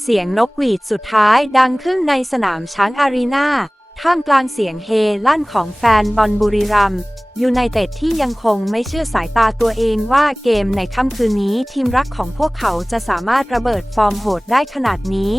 เสียงนกหวีดสุดท้ายดังขึ้นในสนามช้างอารีนาท่ามกลางเสียงเฮลั่นของแฟนบอลบุรีรัมยูไนเต็ดที่ยังคงไม่เชื่อสายตาตัวเองว่าเกมในค่ำคืนนี้ทีมรักของพวกเขาจะสามารถระเบิดฟอร์มโหดได้ขนาดนี้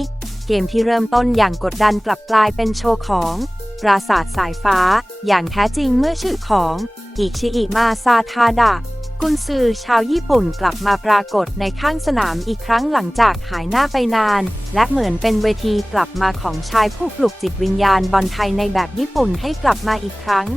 เกมที่เริ่มต้นอย่างกดดันกลับกลายเป็นโชว์ของ ปราสาทสายฟ้า อย่างแท้จริงเมื่อชื่อของ อิชิอิมาซาทาดะ กุนซือชาวญี่ปุ่นกลับมาปรากฏในข้างสนามอีกครั้งหลังจากหายหน้าไปนาน และเหมือนเป็นเวทีกลับมาของชายผู้ปลุกจิตวิญญาณบอลไทยในแบบญี่ปุ่นให้กลับมาอีกครั้ง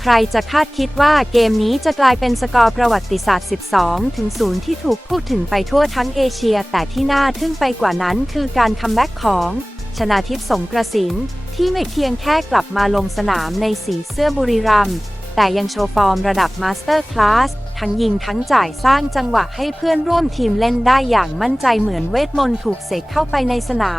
ใครจะคาดคิดว่าเกมนี้จะกลายเป็นสกอร์ประวัติศาสตร์ 12 ถึง 0 ที่ถูกพูดถึงไปทั่วทั้งเอเชีย แต่ที่น่าทึ่งไปกว่านั้นคือการคัมแบ็กของ ชนาทิพย์สงกระสินที่ไม่เพียงแค่กลับมาลงสนามในสีเสื้อบุรีรัมย์แต่ยังโชว์ฟอร์มระดับมาสเตอร์คลาส ทั้งยิงทั้งจ่ายสร้างจังหวะให้เพื่อนร่วมทีมเล่นได้อย่างมั่นใจเหมือนเวทมนต์ถูกเสกเข้าไปในสนา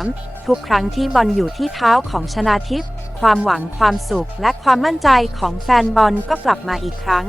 ม ทุกครั้งที่บอลอยู่ที่เท้าของชนาทิพย์ความหวังความสุขและความมั่นใจของแฟนบอลก็กลับมาอีกครั้ง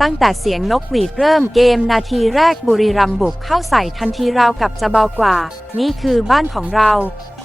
ตั้งแต่เสียงนกหวีดเริ่มเกมนาทีแรกบุรีรัมบุกเข้าใส่ทันทีราวกับจะเบากว่า นี่คือบ้านของเรา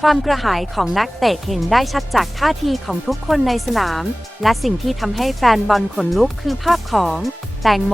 ความกระหายของนักเตะเห็นได้ชัดจากท่าทีของทุกคนในสนาม และสิ่งที่ทำให้แฟนบอลขนลุกคือภาพของ แตงโม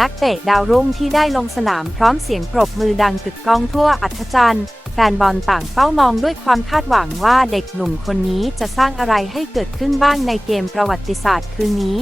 นักเตะดาวรุ่งที่ได้ลงสนามพร้อมเสียงปรบมือดังกึกก้องทั่วอัธจันทร์แฟนบอลต่างเป้ามองด้วยความคาดหวังว่าเด็กหนุ่มคนนี้จะสร้างอะไรให้เกิดขึ้นบ้างในเกมประวัติศาสตร์คืนนี้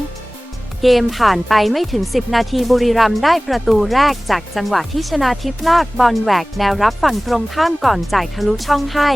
เกมผ่านไปไม่ถึง 10 นาทีบุรีรัมย์ได้ประตูแรกจากจังหวะที่ชนาทิพลากบอลแหวกแนวรับฝั่งตรงข้ามก่อนจ่ายทะลุช่องให้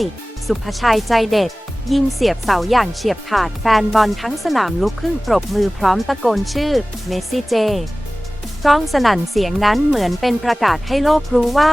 สุภชัยใจเด็ด ยิงเสียบเสาอย่างเฉียบขาดแฟนบอลทั้งสนามลุกขึ้นปรบมือพร้อมตะโกนชื่อ เมสซี่เจกล้องสนั่นเสียงนั้นเหมือนเป็นประกาศให้โลกรู้ว่า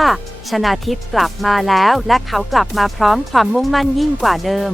ชนาทิพย์กลับมาแล้ว และเขากลับมาพร้อมความมุ่งมั่นยิ่งกว่าเดิม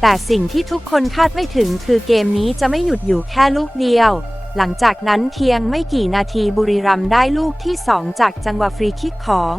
แต่สิ่งที่ทุกคนคาดไม่ถึงคือเกมนี้จะไม่หยุดอยู่แค่ลูกเดียว หลังจากนั้นเพียงไม่กี่นาทีบุรีรัมย์ได้ลูกที่ 2 จากจังหวะฟรีคิกของ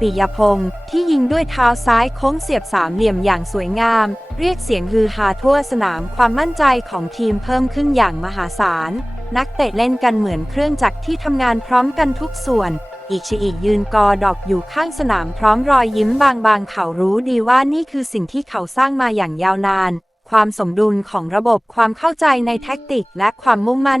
ปิยพงศ์ที่ยิงด้วยเท้าซ้ายโค้งเสียบสามเหลี่ยมอย่างสวยงาม เรียกเสียงฮือฮาทั่วสนามความมั่นใจของทีมเพิ่มขึ้นอย่างมหาศาล นักเตะเล่นกันเหมือนเครื่องจักรที่ทำงานพร้อมกันทุกส่วน อีชีอียืนกอดอกอยู่ข้างสนามพร้อมรอยยิ้มบางๆ เขารู้ดีว่านี่คือสิ่งที่เขาสร้างมาอย่างยาวนาน ความสมดุลของระบบความเข้าใจในแท็กติก และความมุ่งมั่น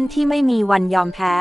ที่ไม่มีวันยอมแพ้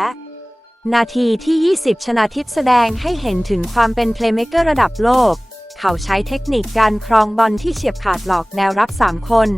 นาทีที่ 20 ชนาทิพแสดงให้เห็นถึงความเป็นเพลย์เมเกอร์ระดับโลก เขาใช้เทคนิคการครองบอลที่เฉียบขาดหลอกแนวรับ 3 คน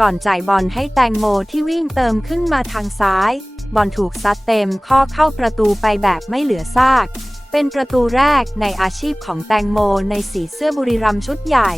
ก่อนจ่ายบอลให้แตงโมที่วิ่งเติมขึ้นมาทางซ้ายบอลถูกซัดเต็มข้อเข้าประตูไปแบบไม่เหลือซาก เป็นประตูแรกในอาชีพของแตงโมในสีเสื้อบุรีรัมชุดใหญ่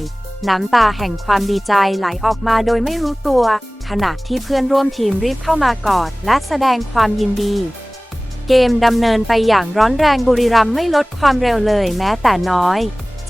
น้ำตาแห่งความดีใจไหลออกมาโดยไม่รู้ตัว ขณะที่เพื่อนร่วมทีมรีบเข้ามากอด และแสดงความยินดี เกมดำเนินไปอย่างร้อนแรงบุรีรัมไม่ลดความเร็วเลยแม้แต่น้อย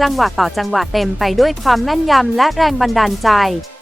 จังหวะต่อจังหวะเต็มไปด้วยความแม่นยำและแรงบันดาลใจ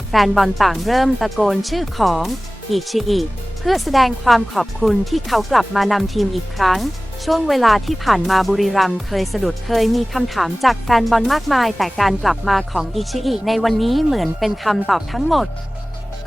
แฟนบอลต่างเริ่มตะโกนชื่อของอิชิอิ เพื่อแสดงความขอบคุณที่เขากลับมานำทีมอีกครั้ง ช่วงเวลาที่ผ่านมาบุรีรัมย์เคยสะดุดเคยมีคำถามจากแฟนบอลมากมาย แต่การกลับมาของอิชิอิในวันนี้เหมือนเป็นคำตอบทั้งหมด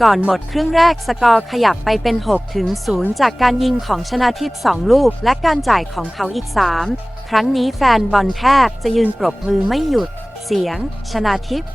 ก่อนหมดครึ่งแรกสกอร์ขยับไปเป็น6ถึง0จากการยิงของชนาทิพย์2ลูก และการจ่ายของเขาอีก 3 ครั้งนี้แฟนบอลแทบจะยืนปรบมือไม่หยุด เสียง ชนาทิพย์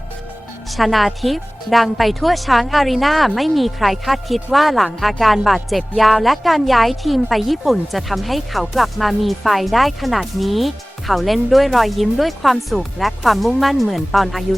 ชนาทิพย์ดังไปทั่วช้างอารีนาไม่มีใครคาดคิดว่าหลังอาการบาดเจ็บยาวและการย้ายทีมไปญี่ปุ่นจะทำให้เขากลับมามีไฟได้ขนาดนี้ เขาเล่นด้วยรอยยิ้มด้วยความสุขและความมุ่งมั่นเหมือนตอนอายุ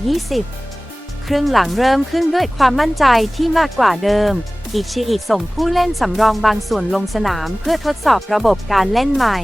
20 ครึ่งหลังเริ่มขึ้นด้วยความมั่นใจที่มากกว่าเดิม อีกชีอีกส่งผู้เล่นสำรองบางส่วนลงสนามเพื่อทดสอบระบบการเล่นใหม่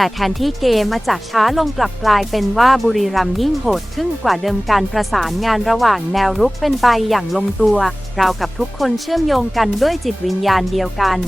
แต่แทนที่เกมมาจากช้าลงกลับกลายเป็นว่าบุรีรัมยิ่งโหดขึ้นกว่าเดิมการประสานงานระหว่างแนวรุกเป็นไปอย่างลงตัว เรากับทุกคนเชื่อมโยงกันด้วยจิตวิญญาณเดียวกัน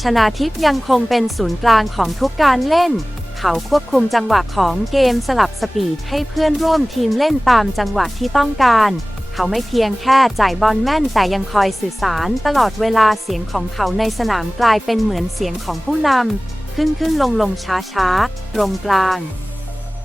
ชนาทิพย์ยังคงเป็นศูนย์กลางของทุกการเล่น เขาควบคุมจังหวะของเกมสลับสปีดให้เพื่อนร่วมทีมเล่นตามจังหวะที่ต้องการเขาไม่เพียงแค่จ่ายบอลแม่นแต่ยังคอยสื่อสารตลอดเวลาเสียงของเขาในสนามกลายเป็นเหมือนเสียงของผู้นำ ขึ้นขึ้นลงลงช้าช้าตรงกลาง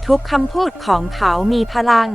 ทุกคำพูดของเขามีพลัง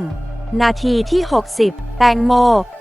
นาทีที่ 60 แตงโม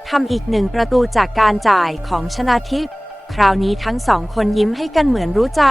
ทำอีกหนึ่งประตูจากการจ่ายของชนาทิพย์คราวนี้ทั้งสองคนยิ้มให้กันเหมือนรู้ใจ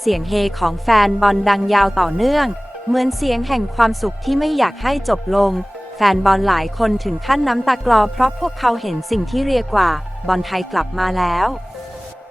เสียงเฮของแฟนบอลดังยาวต่อเนื่อง เหมือนเสียงแห่งความสุขที่ไม่อยากให้จบลง แฟนบอลหลายคนถึงขั้นน้ำตากลอเพราะพวกเขาเห็นสิ่งที่เรียกว่า บอลไทยกลับมาแล้ว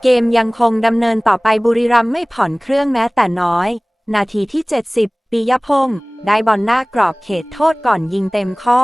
เกมยังคงดำเนินต่อไปบุรีรัมย์ไม่ผ่อนเครื่องแม้แต่น้อย นาทีที่ 70 ปียพงศ์ได้บอลหน้ากรอบเขตโทษก่อนยิงเต็มข้อ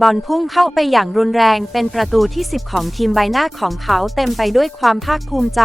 บอลพุ่งเข้าไปอย่างรุนแรงเป็นประตูที่ 10 ของทีมใบหน้าของเขาเต็มไปด้วยความภาคภูมิใจ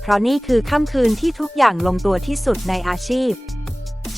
เพราะนี่คือค่ำคืนที่ทุกอย่างลงตัวที่สุดในอาชีพ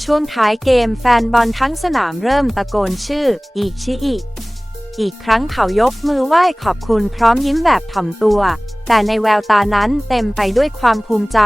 ช่วงท้ายเกมแฟนบอลทั้งสนามเริ่มตะโกนชื่อ อิชิอิ อีกครั้งเขายกมือไหว้ขอบคุณพร้อมยิ้มแบบถ่อมตัว แต่ในแววตานั้นเต็มไปด้วยความภูมิใจ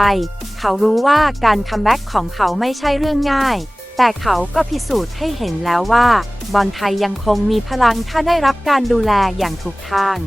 เขารู้ว่าการคัมแบ็กของเขาไม่ใช่เรื่องง่าย แต่เขาก็พิสูจน์ให้เห็นแล้วว่า บอลไทยยังคงมีพลังถ้าได้รับการดูแลอย่างถูกทาง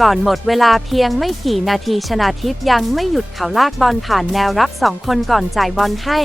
ก่อนหมดเวลาเพียงไม่กี่นาทีชนาทิพย์ยังไม่หยุดเขาลากบอลผ่านแนวรับสองคนก่อนจ่ายบอลให้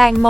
แตงโม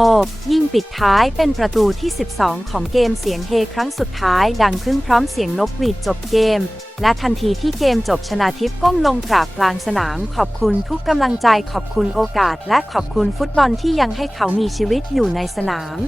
ยิ่งปิดท้ายเป็นประตูที่ 12 ของเกมเสียงเฮครั้งสุดท้ายดังขึ้นพร้อมเสียงนกหวีดจบเกม และทันทีที่เกมจบชนาทิพย์ก้มลงกราบกลางสนามขอบคุณทุกกำลังใจขอบคุณโอกาส และขอบคุณฟุตบอลที่ยังให้เขามีชีวิตอยู่ในสนาม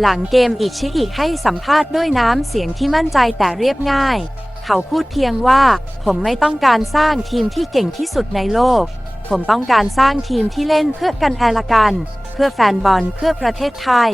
หลังเกมอิชิอิให้สัมภาษณ์ด้วยน้ำเสียงที่มั่นใจแต่เรียบง่าย เขาพูดเพียงว่า ผมไม่ต้องการสร้างทีมที่เก่งที่สุดในโลก ผมต้องการสร้างทีมที่เล่นเพื่อกันแอละกัน เพื่อแฟนบอลเพื่อประเทศไทย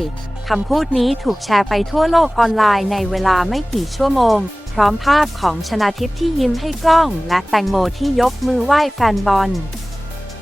คำพูดนี้ถูกแชร์ไปทั่วโลกออนไลน์ในเวลาไม่กี่ชั่วโมง พร้อมภาพของชนาทิพย์ที่ยิ้มให้กล้อง และแตงโมที่ยกมือไหว้แฟนบอล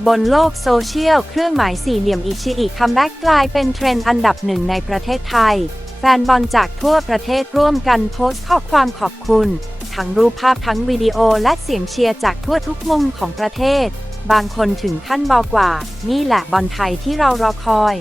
บนโลกโซเชียล เครื่องหมายสี่เหลี่ยมอิชิอิคัมแบ็กกลายเป็นเทรนด์อันดับหนึ่งในประเทศไทย แฟนบอลจากทั่วประเทศร่วมกันโพสต์ข้อความขอบคุณ ทั้งรูปภาพทั้งวิดีโอและเสียงเชียร์จากทั่วทุกมุมของประเทศ บางคนถึงขั้นบอกว่า นี่แหละบอลไทยที่เรารอคอย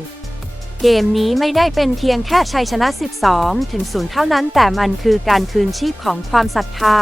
เกมนี้ไม่ได้เป็นเพียงแค่ชัยชนะ 12 ถึง0เท่านั้น แต่มันคือการคืนชีพของความศรัทธา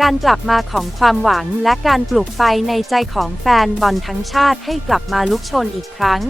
การกลับมาของความหวังและการปลุกไฟในใจของแฟนบอลทั้งชาติให้กลับมาลุกชนอีกครั้ง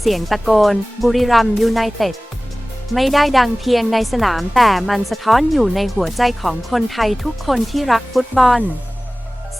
เสียงตะโกน บุรีรัมยูไนเต็ดไม่ได้ดังเพียงในสนามแต่มันสะท้อนอยู่ในหัวใจของคนไทยทุกคนที่รักฟุตบอล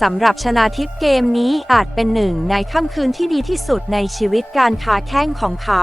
สำหรับชนาทิพย์เกมนี้อาจเป็นหนึ่งในค่ำคืนที่ดีที่สุดในชีวิตการค้าแข้งของเขา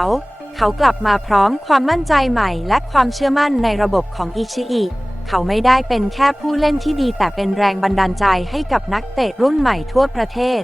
เขากลับมาพร้อมความมั่นใจใหม่และความเชื่อมั่นในระบบของอิชิอิเขาไม่ได้เป็นแค่ผู้เล่นที่ดีแต่เป็นแรงบันดาลใจให้กับนักเตะรุ่นใหม่ทั่วประเทศ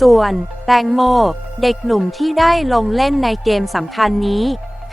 ส่วน แตงโม เด็กหนุ่มที่ได้ลงเล่นในเกมสำคัญนี้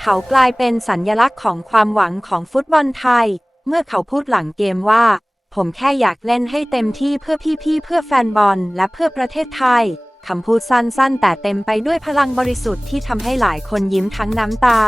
เขากลายเป็นสัญญลักษณ์ของความหวังของฟุตบอลไทย เมื่อเขาพูดหลังเกมว่า ผมแค่อยากเล่นให้เต็มที่เพื่อพี่ๆ เพื่อแฟนบอล และเพื่อประเทศไทย คำพูดสั้นๆ แต่เต็มไปด้วยพลังบริสุทธิ์ที่ทำให้หลายคนยิ้มทั้งน้ำตา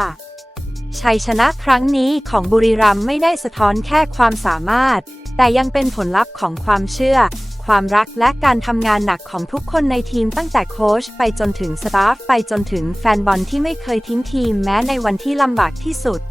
ชัยชนะครั้งนี้ของบุรีรัมย์ไม่ได้สะท้อนแค่ความสามารถ แต่ยังเป็นผลลัพธ์ของความเชื่อ ความรักและการทำงานหนักของทุกคนในทีมตั้งแต่โค้ชไปจนถึงสตาฟไปจนถึงแฟนบอลที่ไม่เคยทิ้งทีมแม้ในวันที่ลำบากที่สุด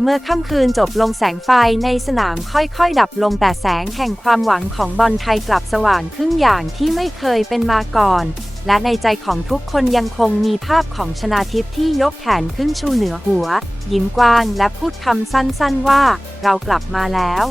เมื่อค่ำคืนจบลงแสงไฟในสนามค่อยๆ ดับลงแต่แสงแห่งความหวังของบอลไทยกลับสว่างขึ้นอย่างที่ไม่เคยเป็นมาก่อน และในใจของทุกคนยังคงมีภาพของชนาทิพย์ที่ยกแขนขึ้นชูเหนือหัว ยิ้มกว้างและพูดคำสั้นๆว่า เรากลับมาแล้ว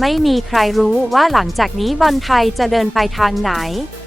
ไม่มีใครรู้ว่าหลังจากนี้บอลไทยจะเดินไปทางไหน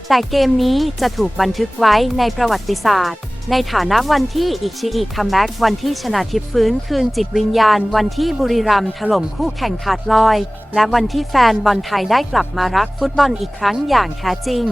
แต่เกมนี้จะถูกบันทึกไว้ในประวัติศาสตร์ ในฐานะวันที่อิชิอิคัมแบ็กวันที่ชนะทิพฟื้นคืนจิตวิญญาณ วันที่บุรีรัมถล่มคู่แข่งขาดลอย และวันที่แฟนบอลไทยได้กลับมารักฟุตบอลอีกครั้งอย่างแท้จริง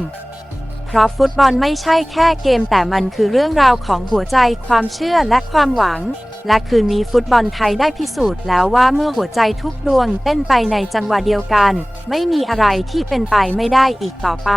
เพราะฟุตบอลไม่ใช่แค่เกมแต่มันคือเรื่องราวของหัวใจความเชื่อและความหวัง และคืนนี้ฟุตบอลไทยได้พิสูจน์แล้วว่าเมื่อหัวใจทุกดวงเต้นไปในจังหวะเดียวกัน ไม่มีอะไรที่เป็นไปไม่ได้อีกต่อไป